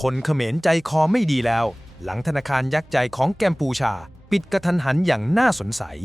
คนเขมรใจคอไม่ดีแล้ว หลังธนาคารยักษ์ใจของแกมพูชา ปิดกระทันหันอย่างน่าสงสัย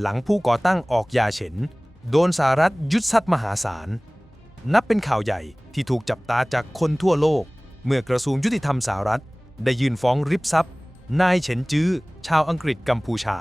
หลังผู้ก่อตั้งออกยาเฉิน โดนสหรัฐยึดทรัพย์มหาศาล นับเป็นข่าวใหญ่ที่ถูกจับตาจากคนทั่วโลก เมื่อกระทรวงยุติธรรมสหรัฐ ได้ยื่นฟ้องริบทรัพย์ นายเฉินจื้อ ชาวอังกฤษกัมพูชา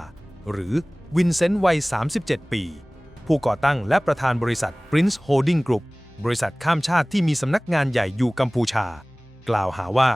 หรือวินเซนต์วัย 37 ปี ผู้ก่อตั้งและประธานบริษัท Prince Holding Group บริษัทข้ามชาติที่มีสำนักงานใหญ่อยู่กัมพูชา กล่าวหาว่า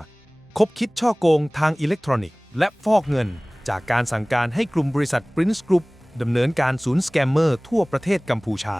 คบคิดช่อโกงทางอิเล็กทรอนิกส์และฟอกเงิน จากการสั่งการให้กลุ่มบริษัท Prince Group ดำเนินการศูนย์สแกมเมอร์ทั่วประเทศกัมพูชา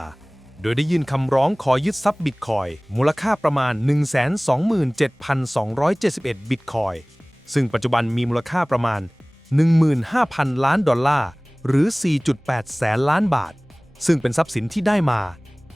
โดยได้ยื่นคำร้องขอยึดทรัพย์บิตคอยน์มูลค่าประมาณ 127,271 บิตคอยน์ซึ่งปัจจุบันมีมูลค่าประมาณ 15,000 ล้านดอลลาร์ หรือ 4.8 แสนล้านบาท ซึ่งเป็นทรัพย์สินที่ได้มา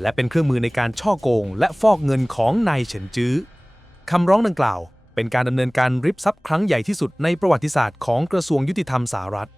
และเป็นเครื่องมือในการช่อโกงและฟอกเงินของนายเฉินจื้อ คำร้องดังกล่าว เป็นการดำเนินการริบทรัพย์ครั้งใหญ่ที่สุดในประวัติศาสตร์ของกระทรวงยุติธรรมสหรัฐ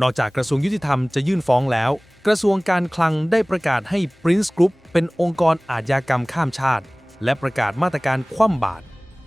นอกจากกระทรวงยุติธรรมจะยื่นฟ้องแล้ว กระทรวงการคลังได้ประกาศให้ Prince Group เป็นองค์กรอาชญากรรมข้ามชาติ และประกาศมาตรการคว่ำบาตร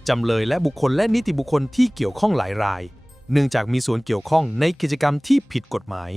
จำเลยและบุคคลและนิติบุคคลที่เกี่ยวข้องหลายราย เนื่องจากมีส่วนเกี่ยวข้องในกิจกรรมที่ผิดกฎหมาย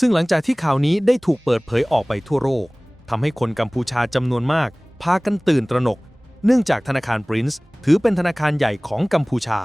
ซึ่งหลังจากที่ข่าวนี้ได้ถูกเปิดเผยออกไปทั่วโลกทำให้คนกัมพูชาจำนวนมาก พากันตื่นตระหนก เนื่องจากธนาคาร Prince ถือเป็นธนาคารใหญ่ของกัมพูชา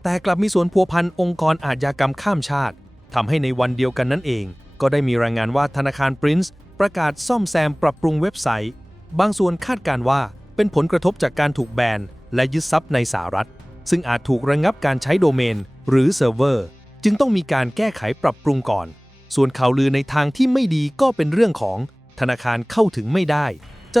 แต่กลับมีส่วนพัวพันองค์กรอาชญากรรมข้ามชาติทำให้ในวันเดียวกันนั่นเอง ก็ได้มีรายงานว่าธนาคาร Prince ประกาศซ่อมแซมปรับปรุงเว็บไซต์ บางส่วนคาดการว่าเป็นผลกระทบจากการถูกแบนและยึดทรัพย์ในสหรัฐ ซึ่งอาจถูกระงงับการใช้โดเมน หรือเซิร์ฟเวอร์ จึงต้องมีการแก้ไขปรับปรุงก่อน ส่วนข่าวลือในทางที่ไม่ดีก็เป็นเรื่องของธนาคารเข้าถึงไม่ได้ จะ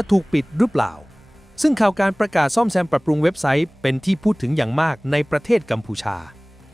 ถูกปิดหรือเปล่า ซึ่งข่าวการประกาศซ่อมแซมปรับปรุงเว็บไซต์ เป็นที่พูดถึงอย่างมากในประเทศกัมพูชา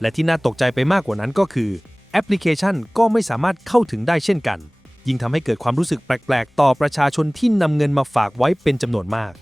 และที่น่าตกใจไปมากกว่านั้นก็คือ แอปพลิเคชันก็ไม่สามารถเข้าถึงได้เช่นกัน ยิ่งทำให้เกิดความรู้สึกแปลกๆ ต่อประชาชนที่นำเงินมาฝากไว้เป็นจำนวนมาก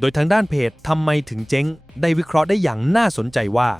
โดยทางด้านเพจทำไมถึงเจ๊ง ได้วิเคราะห์ได้อย่างน่าสนใจว่า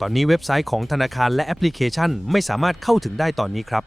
ตอนนี้เว็บไซต์ของธนาคารและแอปพลิเคชันไม่สามารถเข้าถึงได้ตอนนี้ครับ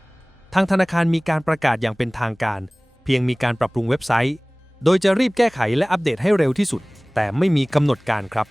ทางธนาคารมีการประกาศอย่างเป็นทางการ เพียงมีการปรับปรุงเว็บไซต์ โดยจะรีบแก้ไขและอัปเดตให้เร็วที่สุด แต่ไม่มีกำหนดการครับ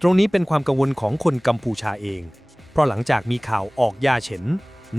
ตรงนี้เป็นความกังวลของคนกัมพูชาเอง เพราะหลังจากมีข่าวออกยาเฉิน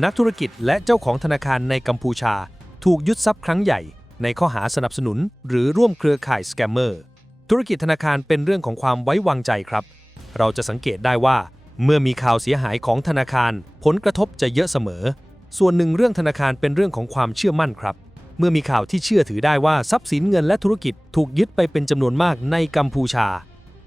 นักธุรกิจและเจ้าของธนาคารในกัมพูชา ถูกยึดทรัพย์ครั้งใหญ่ ในข้อหาสนับสนุน หรือร่วมเครือข่ายสแกมเมอร์ ธุรกิจธนาคารเป็นเรื่องของความไว้วางใจครับ เราจะสังเกตได้ว่า เมื่อมีข่าวเสียหายของธนาคาร ผลกระทบจะเยอะเสมอ ส่วนหนึ่งเรื่องธนาคารเป็นเรื่องของความเชื่อมั่นครับ เมื่อมีข่าวที่เชื่อถือได้ว่าทรัพย์สินเงินและธุรกิจถูกยึดไปเป็นจำนวนมากในกัมพูชา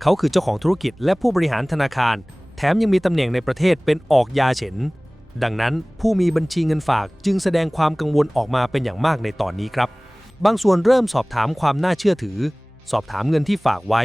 เขาคือเจ้าของธุรกิจและผู้บริหารธนาคาร แถมยังมีตำแหน่งในประเทศเป็นออกยาเฉินดังนั้นผู้มีบัญชีเงินฝากจึงแสดงความกังวลออกมาเป็นอย่างมากในตอนนี้ครับ บางส่วนเริ่มสอบถามความน่าเชื่อถือ สอบถามเงินที่ฝากไว้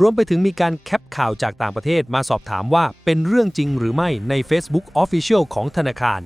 รวมไปถึงมีการแคปข่าวจากต่างประเทศมาสอบถามว่าเป็นเรื่องจริงหรือไม่ใน Facebook Official ของธนาคาร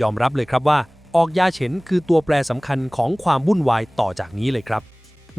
ยอมรับเลยครับว่า ออกยาเฉินคือตัวแปรสำคัญของความวุ่นวายต่อจากนี้เลยครับ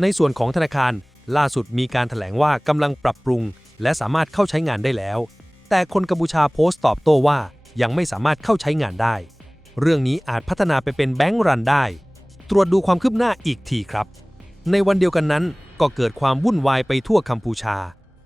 ในส่วนของธนาคารล่าสุดมีการถแถลงว่ากำลังปรับปรุง และสามารถเข้าใช้งานได้แล้ว แต่คนกัมพูชาโพสต์ตอบโต้ว่ายังไม่สามารถเข้าใช้งานได้ เรื่องนี้อาจพัฒนาไปเป็นแบงก์รันได้ ตรวจดูความคืบหน้าอีกทีครับ ในวันเดียวกันนั้นก็เกิดความวุ่นวายไปทั่วกัมพูชา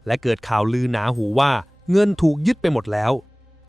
และเกิดข่าวลือหนาหูว่าเงินถูกยึดไปหมดแล้ว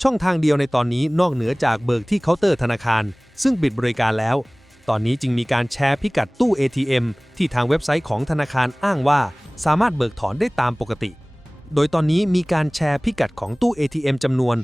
ช่องทางเดียวในตอนนี้นอกเหนือจากเบิกที่เคาน์เตอร์ธนาคาร ซึ่งปิดบริการแล้ว ตอนนี้จึงมีการแชร์พิกัดตู้ ATM ที่ทางเว็บไซต์ของธนาคารอ้างว่า สามารถเบิกถอนได้ตามปกติ โดยตอนนี้มีการแชร์พิกัดของตู้ ATM จำนวน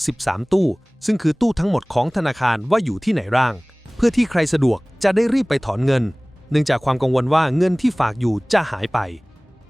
63 ตู้ ซึ่งคือตู้ทั้งหมดของธนาคารว่าอยู่ที่ไหนร่าง เพื่อที่ใครสะดวกจะได้รีบไปถอนเงิน เนื่องจากความกังวลว่าเงินที่ฝากอยู่จะหายไป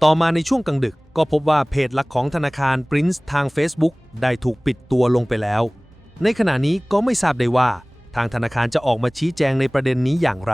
ต่อมาในช่วงกลางดึก ก็พบว่าเพจหลักของธนาคาร Prince ทาง Facebook ได้ถูกปิดตัวลงไปแล้ว ในขณะนี้ก็ไม่ทราบได้ว่า ทางธนาคารจะออกมาชี้แจงในประเด็นนี้อย่างไร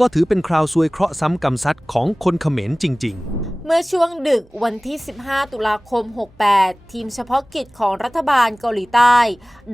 ก็ถือเป็นคราวซวยเคราะห์ซ้ำกรรมซัดของคนเขมรจริง ๆเมื่อช่วงดึกวันที่ 15 ตุลาคม 68 ทีมเฉพาะกิจของรัฐบาลเกาหลีใต้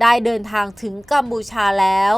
ได้เดินทางถึงกัมพูชาแล้ว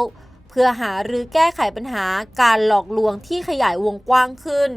เพื่อหาหรือแก้ไขปัญหาการหลอกลวงที่ขยายวงกว้างขึ้น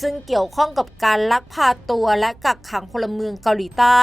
ซึ่งเกี่ยวข้องกับการลักพาตัวและกักขังพลเมืองเกาหลีใต้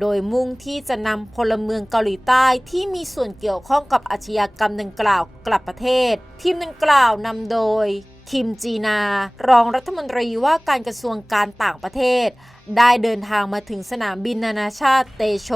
โดยมุ่งที่จะนำพลเมืองเกาหลีใต้ที่มีส่วนเกี่ยวข้องกับอาชญากรรมดังกล่าวกลับประเทศ ทีมดังกล่าวนำโดยคิมจีนา รองรัฐมนตรีว่าการกระทรวงการต่างประเทศ ได้เดินทางมาถึงสนามบินนานาชาติเตโช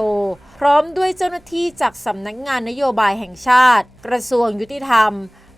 พร้อมด้วยเจ้าหน้าที่จากสำนักงานนโยบายแห่งชาติ กระทรวงยุติธรรม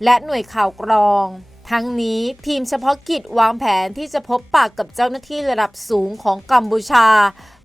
และหน่วยข่าวกรอง ทั้งนี้ทีมเฉพาะกิจวางแผนที่จะพบปากกับเจ้าหน้าที่ระดับสูงของกัมพูชา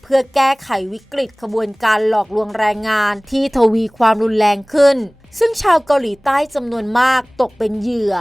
เพื่อแก้ไขวิกฤตขบวนการหลอกลวงแรงงานที่ทวีความรุนแรงขึ้น ซึ่งชาวเกาหลีใต้จำนวนมากตกเป็นเหยื่อ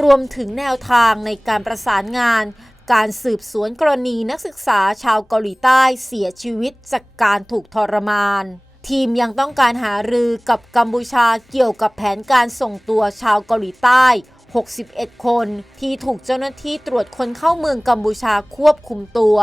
รวมถึงแนวทางในการประสานงาน การสืบสวนกรณีนักศึกษาชาวเกาหลีใต้เสียชีวิตจากการถูกทรมานทีมยังต้องการหารือกับกัมพูชาเกี่ยวกับแผนการส่งตัวชาวเกาหลีใต้ 61 คนที่ถูกเจ้าหน้าที่ตรวจคนเข้าเมืองกัมพูชาควบคุมตัว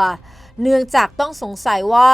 เนื่องจากต้องสงสัยว่า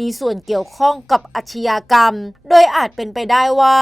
มีส่วนเกี่ยวข้องกับอาชญากรรม โดยอาจเป็นไปได้ว่า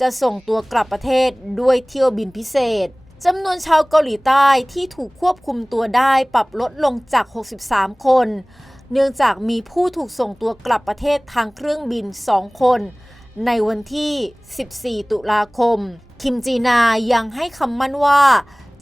จะส่งตัวกลับประเทศด้วยเที่ยวบินพิเศษจำนวนชาวเกาหลีใต้ที่ถูกควบคุมตัวได้ปรับลดลงจาก 63 คน เนื่องจากมีผู้ถูกส่งตัวกลับประเทศทางเครื่องบิน 2 คน ในวันที่ 14 ตุลาคม คิมจีนายังให้คำมั่นว่า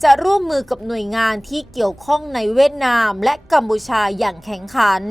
จะร่วมมือกับหน่วยงานที่เกี่ยวข้องในเวียดนามและกัมพูชาอย่างแข็งขัน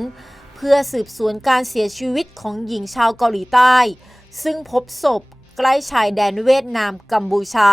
เพื่อสืบสวนการเสียชีวิตของหญิงชาวเกาหลีใต้ ซึ่งพบศพใกล้ชายแดนเวียดนามกัมพูชา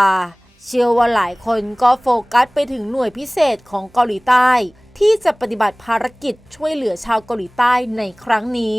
เชื่อว่าหลายคนก็โฟกัสไปถึงหน่วยพิเศษของเกาหลีใต้ ที่จะปฏิบัติภารกิจช่วยเหลือชาวเกาหลีใต้ในครั้งนี้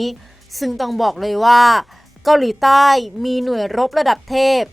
ซึ่งต้องบอกเลยว่า เกาหลีใต้มีหน่วยรบระดับเทพ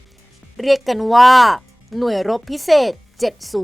เรียกกันว่า หน่วยรบพิเศษ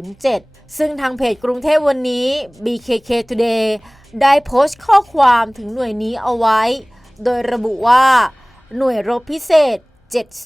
707 ซึ่งทางเพจกรุงเทพวันนี้ BKK Today ได้โพสต์ข้อความถึงหน่วยนี้เอาไว้ โดยระบุว่า หน่วยรบพิเศษ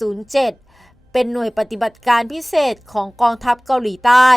707 เป็นหน่วยปฏิบัติการพิเศษของกองทัพเกาหลีใต้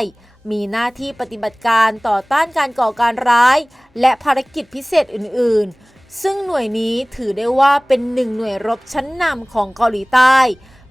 มีหน้าที่ปฏิบัติการต่อต้านการก่อการร้าย และภารกิจพิเศษอื่นๆ ซึ่งหน่วยนี้ถือได้ว่าเป็นหนึ่งหน่วยรบชั้นนำของเกาหลีใต้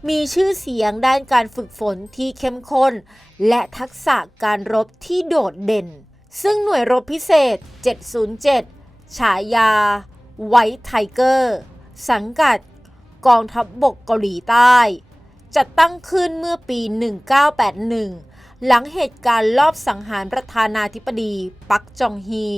มีชื่อเสียงด้านการฝึกฝนที่เข้มข้น และทักษะการรบที่โดดเด่น ซึ่งหน่วยรบพิเศษ 707 ฉายา ไวท์ไทเกอร์ สังกัด กองทัพบบกเกาหลีใต้ จัดตั้งขึ้นเมื่อปี 1981 หลังเหตุการณ์ลอบสังหารประธานาธิบดีปักจองฮี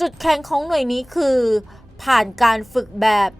จุดแข็งของหน่วยนี้คือ ผ่านการฝึกแบบ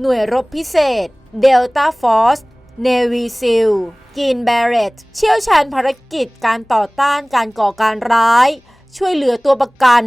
หน่วยรบพิเศษ Delta Force Navy SEAL กินแบเรตเชี่ยวชาญภารกิจการต่อต้านการก่อการร้าย ช่วยเหลือตัวประกัน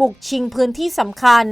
บุกชิงพื้นที่สำคัญ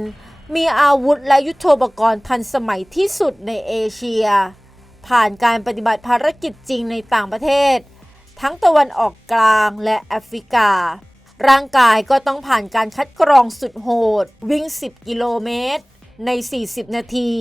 มีอาวุธและยุทโธปกรณ์ทันสมัยที่สุดในเอเชีย ผ่านการปฏิบัติภารกิจจริงในต่างประเทศ ทั้งตะวันออกกลางและแอฟริกา ร่างกายก็ต้องผ่านการคัดกรองสุดโหด วิ่ง 10 กิโลเมตร ใน 40 นาที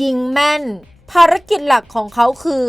ยิงแม่น ภารกิจหลักของเขาคือ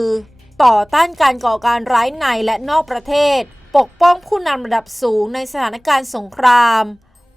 ต่อต้านการก่อการร้ายในและนอกประเทศ ปกป้องผู้นำระดับสูงในสถานการณ์สงคราม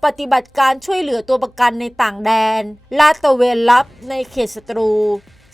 ปฏิบัติการช่วยเหลือตัวประกันในต่างแดน ลาดตระเวนลับในเขตศัตรู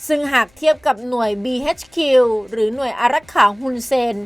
ซึ่งหากเทียบกับหน่วย BHQ หรือหน่วยอารักขาฮุนเซน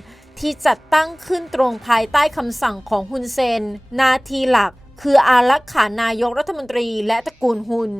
ที่จัดตั้งขึ้นตรงภายใต้คำสั่งของฮุนเซน นาทีหลัก คืออารักขานายกรัฐมนตรีและตระกูลฮุน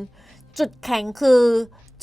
จุดแข็งคือ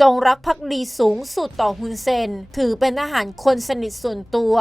จงรักภักดีสูงสุดต่อฮุนเซน ถือเป็นทหารคนสนิทส่วนตัว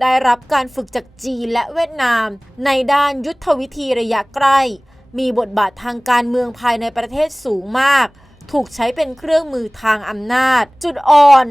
ได้รับการฝึกจากจีนและเวียดนาม ในด้านยุทธวิธีระยะใกล้ มีบทบาททางการเมืองภายในประเทศสูงมาก ถูกใช้เป็นเครื่องมือทางอำนาจ จุดอ่อน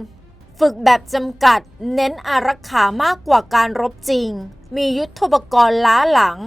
ฝึกแบบจำกัด เน้นอารักขามากกว่าการรบจริง มียุทธปกรณ์ล้าหลัง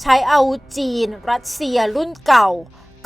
ใช้อาวุธจีน รัสเซียรุ่นเก่า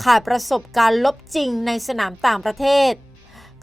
ขาดประสบการณ์ลบจริงในสนามต่างประเทศ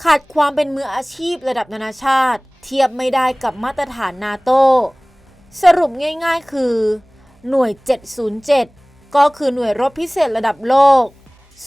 ขาดความเป็นมืออาชีพระดับนานาชาติ เทียบไม่ได้กับมาตรฐานนาโต สรุปง่ายๆคือ หน่วย 707 ก็คือหน่วยรบพิเศษระดับโลก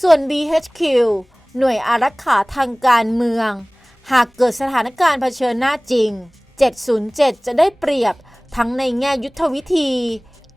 ส่วน BHQ หน่วยอารักขาทางการเมือง หากเกิดสถานการณ์เผชิญหน้าจริง 707 จะได้เปรียบทั้งในแง่ยุทธวิธี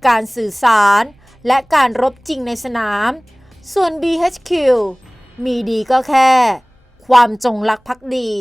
การสื่อสาร และการรบจริงในสนาม ส่วน BHQ มีดีก็แค่ ความจงรักภักดี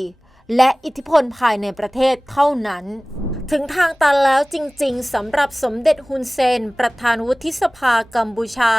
และอิทธิพลภายในประเทศเท่านั้น ถึงทางตันแล้วจริงๆสำหรับสมเด็จฮุนเซน ประธานวุฒิสภากัมพูชา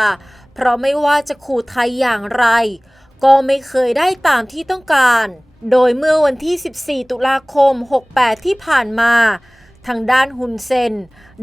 เพราะไม่ว่าจะขู่ไทยอย่างไร ก็ไม่เคยได้ตามที่ต้องการ โดยเมื่อวันที่ 14 ตุลาคม 68 ที่ผ่านมา ทางด้านฮุนเซน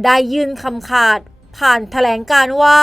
ได้ยื่นคำขาด ผ่านแถลงการว่า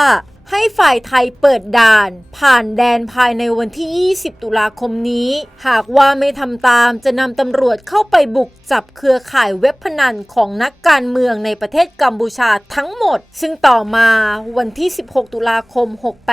ให้ฝ่ายไทยเปิดด่าน ผ่านแดนภายในวันที่ 20 ตุลาคมนี้ หากว่าไม่ทำตามจะนำตำรวจเข้าไปบุกจับเครือข่ายเว็บพนันของนักการเมืองในประเทศกัมพูชาทั้งหมด ซึ่งต่อมาวันที่ 16 ตุลาคม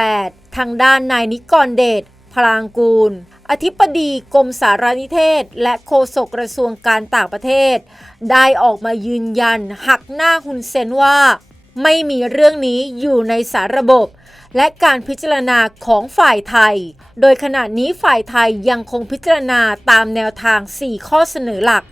68 ทางด้านนายนิกรเดชพลางกูล อธิบดีกรมสารนิเทศ และโฆษกกระทรวงการต่างประเทศ ได้ออกมายืนยันหักหน้าฮุนเซนว่า ไม่มีเรื่องนี้อยู่ในสารระบบ และการพิจารณาของฝ่ายไทย โดยขณะนี้ฝ่ายไทยยังคงพิจารณาตามแนวทาง 4 ข้อเสนอหลัก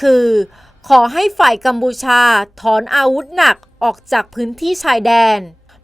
คือ ขอให้ฝ่ายกัมพูชาถอนอาวุธหนักออกจากพื้นที่ชายแดน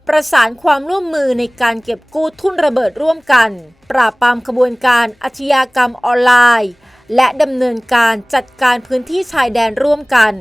ประสานความร่วมมือในการเก็บกู้ทุนระเบิดร่วมกัน ปราบปรามขบวนการอาชญากรรมออนไลน์ และดำเนินการจัดการพื้นที่ชายแดนร่วมกัน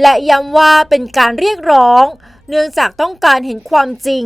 และย้ำว่าเป็นการเรียกร้อง เนื่องจากต้องการเห็นความจริง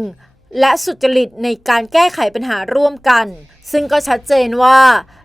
และสุจริตในการแก้ไขปัญหาร่วมกัน ซึ่งก็ชัดเจนว่า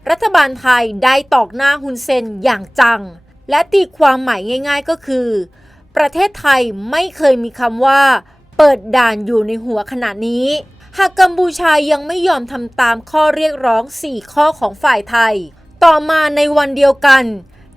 รัฐบาลไทยได้ตอกหน้าฮุนเซนอย่างจัง และตีความหมายง่าย ๆก็คือ ประเทศไทยไม่เคยมีคำว่า เปิดด่านอยู่ในหัวขณะนี้ หากกัมพูชายังไม่ยอมทำตามข้อเรียกร้อง 4 ข้อของฝ่ายไทย ต่อมาในวันเดียวกัน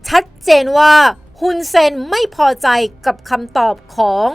ชัดเจนว่าฮุนเซนไม่พอใจกับคำตอบของ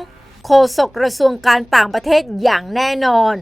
โฆษกกระทรวงการต่างประเทศอย่างแน่นอน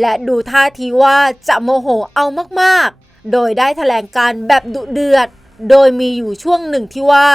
และดูท่าทีว่าจะโมโหเอามากๆ โดยได้แถลงการแบบดุเดือด โดยมีอยู่ช่วงหนึ่งที่ว่า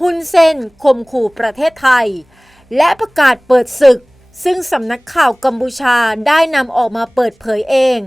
ฮุนเซนข่มขู่ประเทศไทย และประกาศเปิดศึก ซึ่งสำนักข่าวกัมพูชาได้นำออกมาเปิดเผยเอง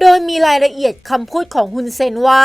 โดยมีรายละเอียดคำพูดของฮุนเซนว่า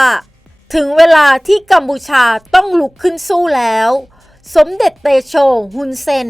ถึงเวลาที่กัมพูชาต้องลุกขึ้นสู้แล้ว สมเด็จเตโชฮุนเซน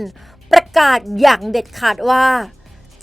ประกาศอย่างเด็ดขาดว่า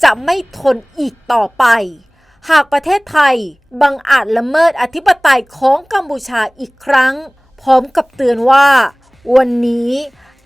จะไม่ทนอีกต่อไป หากประเทศไทยบังอาจละเมิดอธิปไตยของกัมพูชาอีกครั้ง พร้อมกับเตือนว่า วันนี้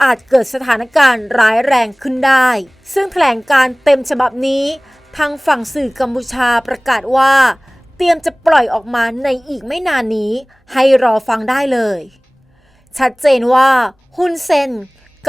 อาจเกิดสถานการณ์ร้ายแรงขึ้นได้ ซึ่งแถลงการเต็มฉบับนี้ ทางฝั่งสื่อกัมพูชาประกาศว่า เตรียมจะปล่อยออกมาในอีกไม่นานนี้ ให้รอฟังได้เลย ชัดเจนว่าฮุนเซน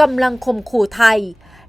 กำลังข่มขู่ไทย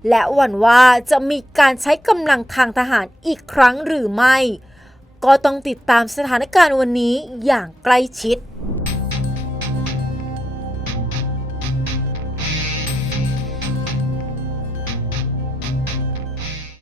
และหวั่นว่าจะมีการใช้กำลังทางทหารอีกครั้งหรือไม่ ก็ต้องติดตามสถานการณ์วันนี้อย่างใกล้ชิด